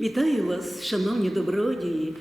Вітаю вас, шановні добродії,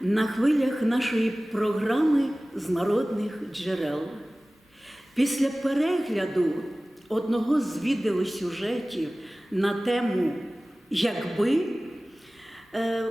на хвилях нашої програми з народних джерел. Після перегляду одного з відеосюжетів на тему Якби е,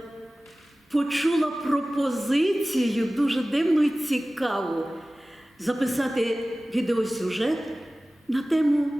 почула пропозицію дуже дивну і цікаву записати відеосюжет на тему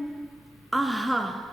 Ага.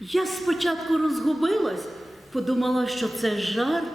Я спочатку розгубилась, подумала, що це жарт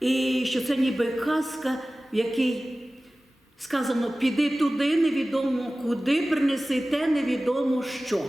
і що це ніби казка, в якій сказано піди туди, невідомо куди, принеси те, невідомо що.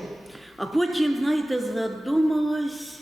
А потім, знаєте, задумалась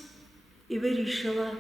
і вирішила,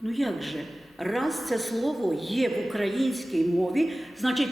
ну як же, раз це слово є в українській мові, значить,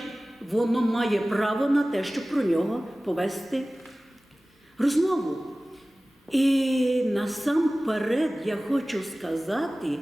воно має право на те, щоб про нього повести розмову. І насамперед я хочу сказати,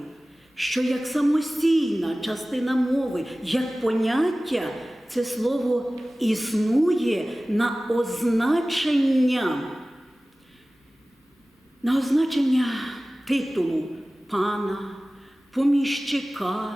що як самостійна частина мови, як поняття, це слово існує на означення, на означення титулу пана, поміщика,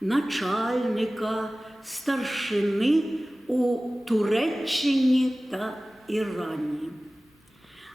начальника, старшини у Туреччині та Ірані.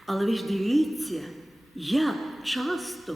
Але ви ж дивіться, як часто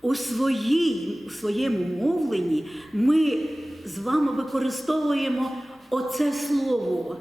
у, своїй, у своєму мовленні ми з вами використовуємо оце слово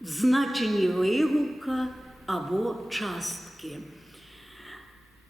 в значенні вигука або частки.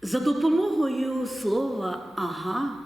За допомогою слова ага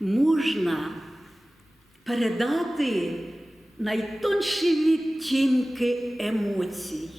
можна передати найтонші відтінки емоцій.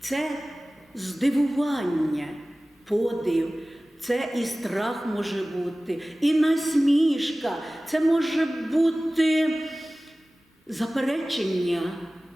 Це здивування, подив, це і страх може бути, і насмішка, це може бути заперечення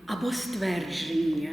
або ствердження.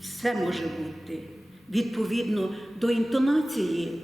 Все може бути відповідно до інтонації,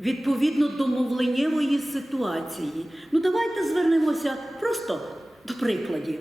відповідно до мовленнєвої ситуації. Ну, давайте звернемося просто до прикладів.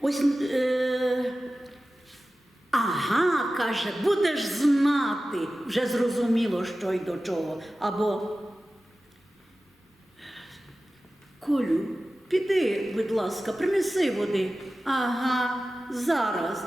Ось. Е- Ага, каже, будеш знати, вже зрозуміло, що й до чого. Або Колю, піди, будь ласка, принеси води. Ага, зараз.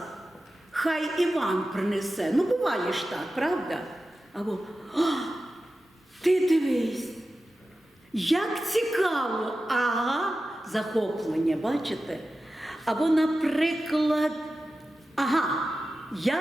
Хай Іван принесе. Ну, буває ж так, правда? Або «А, ти дивись. Як цікаво, ага, захоплення, бачите? Або, наприклад, ага. Я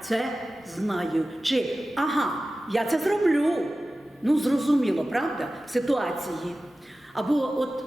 це знаю. Чи ага, я це зроблю. Ну, зрозуміло, правда? Ситуації. Або от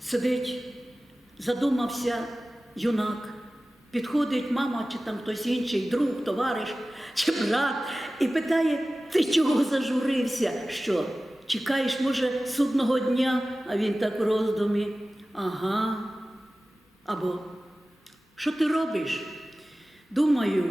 сидить, задумався юнак, підходить мама чи там хтось інший, друг, товариш чи брат, і питає, ти чого зажурився? Що? Чекаєш, може, судного дня, а він так в роздумі. Ага. Або що ти робиш? Думаю,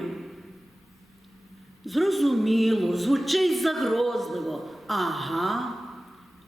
зрозуміло, звучить загрозливо. Ага,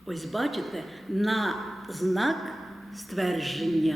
ось бачите, на знак ствердження.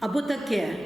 Або таке.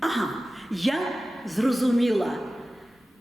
Ага, я зрозуміла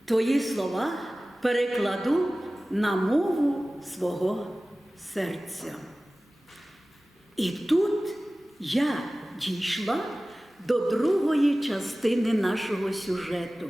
твої слова перекладу на мову свого серця. І тут я дійшла до другої частини нашого сюжету.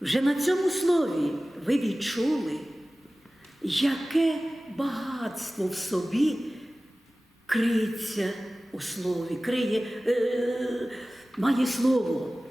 Вже на цьому слові ви відчули, яке багатство в собі криється у слові, криє, е, має слово.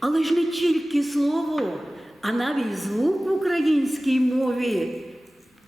Але ж не тільки слово, а навіть звук в українській мові.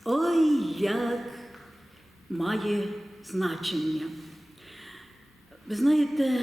Ой, як має значення. Ви знаєте,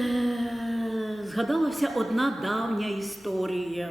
згадалася одна давня історія.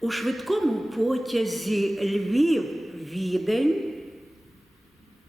У швидкому потязі Львів Відень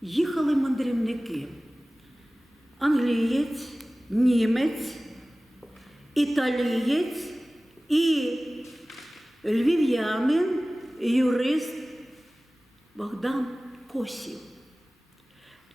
їхали мандрівники. Англієць, німець, італієць і львів'янин, юрист Богдан Косів.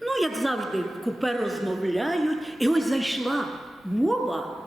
Ну, як завжди, в купе розмовляють, і ось зайшла мова,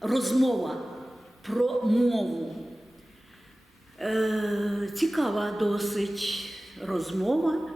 розмова про мову. Е, цікава досить розмова.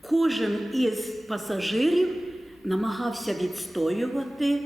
Кожен із пасажирів намагався відстоювати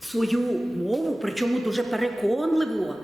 свою мову, причому дуже переконливо,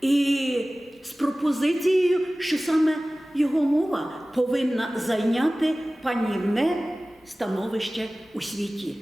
і з пропозицією, що саме його мова повинна зайняти панівне становище у світі.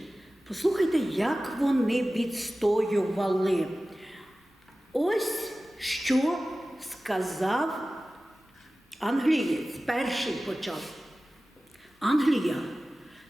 Послухайте, як вони відстоювали. Ось що сказав англієць, перший почав. Англія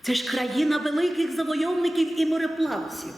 це ж країна великих завойовників і мореплавців.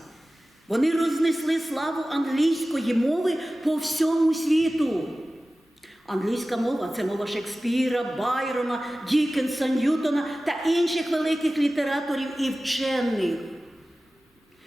Вони рознесли славу англійської мови по всьому світу. Англійська мова це мова Шекспіра, Байрона, Дікенса, Ньютона та інших великих літераторів і вчених.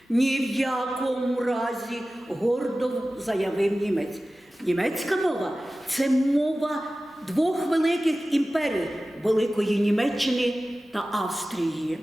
Ні в якому разі гордо заявив німець. Німецька мова це мова двох великих імперій Великої Німеччини та Австрії.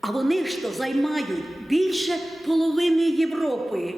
А вони ж то займають більше половини Європи.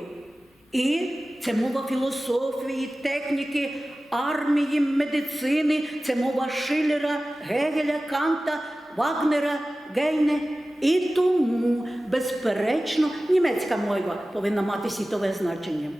І це мова філософії, техніки, армії, медицини, це мова Шиллера, Гегеля, Канта, Вагнера, Гейне. І тому, безперечно, німецька мова повинна мати світове значення.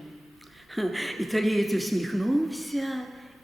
Італієць усміхнувся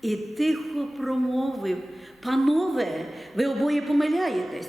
і тихо промовив: Панове, ви обоє помиляєтесь.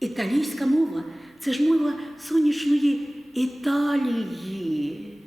Італійська мова це ж мова сонячної Італії.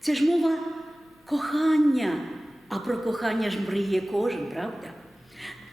Це ж мова кохання, а про кохання ж мріє кожен, правда?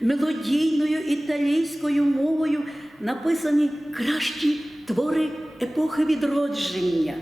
Мелодійною італійською мовою написані кращі твори епохи відродження.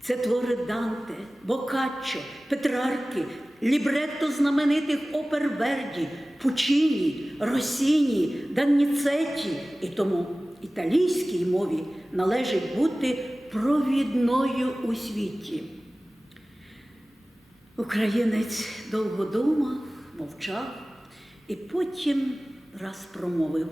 Це твори Данте, Бокаччо, Петрарки, лібретто знаменитих опер Верді, Пучині, Росіні, Данніцетті. І тому італійській мові належить бути провідною у світі. Українець довго думав, мовчав і потім раз промовив.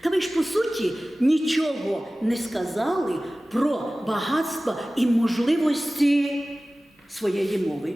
Та ви ж по суті нічого не сказали про багатство і можливості своєї мови.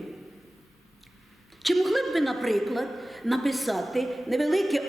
Чи могли б ви, наприклад, написати невелике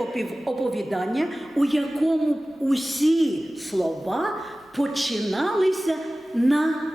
оповідання, у якому усі слова починалися на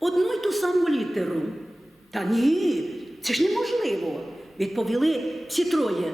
одну й ту саму літеру? Та ні, це ж неможливо, відповіли всі троє: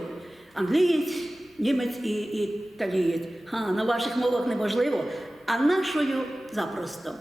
англієць, німець і італієць. Ха, на ваших мовах неможливо, а нашою запросто.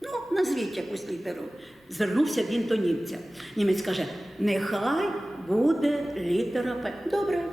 Ну, назвіть якусь літеру. Звернувся він до німця. Німець каже: нехай буде літера П. Добре.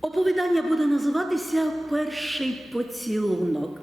Оповідання буде називатися Перший поцілунок.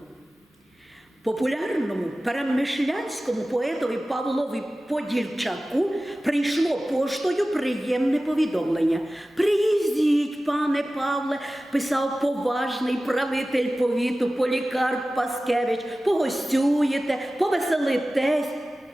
Популярному перемишлянському поетові Павлові Подільчаку прийшло поштою приємне повідомлення. Приїздіть, пане Павле, писав поважний правитель повіту Полікарп Паскевич, погостюєте, повеселитесь.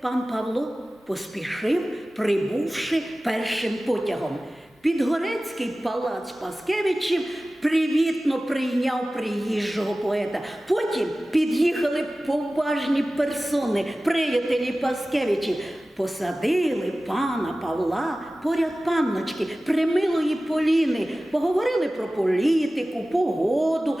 Пан Павло поспішив, прибувши першим потягом. Підгорецький палац Паскевичів привітно прийняв приїжджого поета. Потім під'їхали поважні персони, приятелі Паскевичів. Посадили пана Павла поряд панночки, примилої Поліни, поговорили про політику, погоду.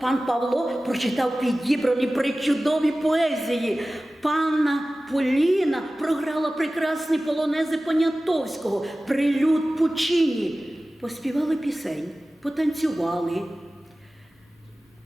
Пан Павло прочитав підібрані причудові поезії. Панна Поліна програла прекрасні полонези Понятовського, прилюд Пучині. Поспівали пісень, потанцювали.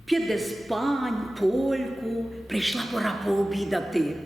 П'єдеспань, польку, прийшла пора пообідати.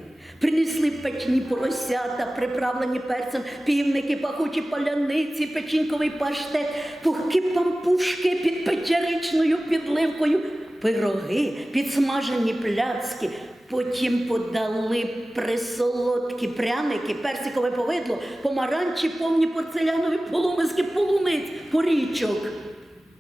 Принесли печні поросята, приправлені перцем, півники, пахучі паляниці, печінковий паштет, пухкі пампушки під печеричною підливкою, пироги, підсмажені пляцки. Потім подали присолодкі пряники, персикове повидло, помаранчі, повні порцелянові полумиски, полуниць, порічок.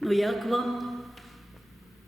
Ну як вам?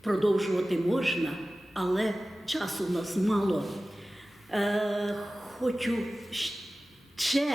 Продовжувати можна, але часу в нас мало. Е, хочу ще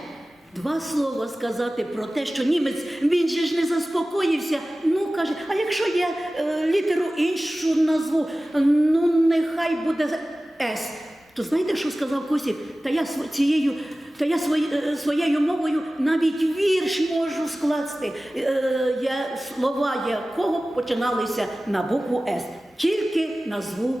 два слова сказати про те, що німець він же ж не заспокоївся. Ну, каже, а якщо я е, літеру іншу назву, ну нехай буде С. То знаєте, що сказав Косів? Та я цією Та я свої- е, своєю мовою навіть вірш можу скласти, е, я, слова якого починалися на букву С. Тільки назву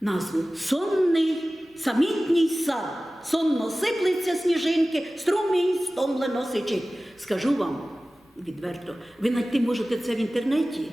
назву Сонний самітній сад. Сонно сиплеться сніжинки, струмінь стомлено сичить. Скажу вам відверто, ви знайти можете це в інтернеті.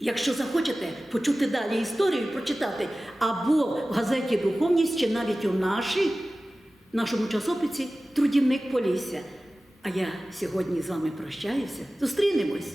Якщо захочете почути далі історію, прочитати, або в газеті Духовність, чи навіть у нашій, нашому часописі Трудівник Полісся. А я сьогодні з вами прощаюся. Зустрінемось.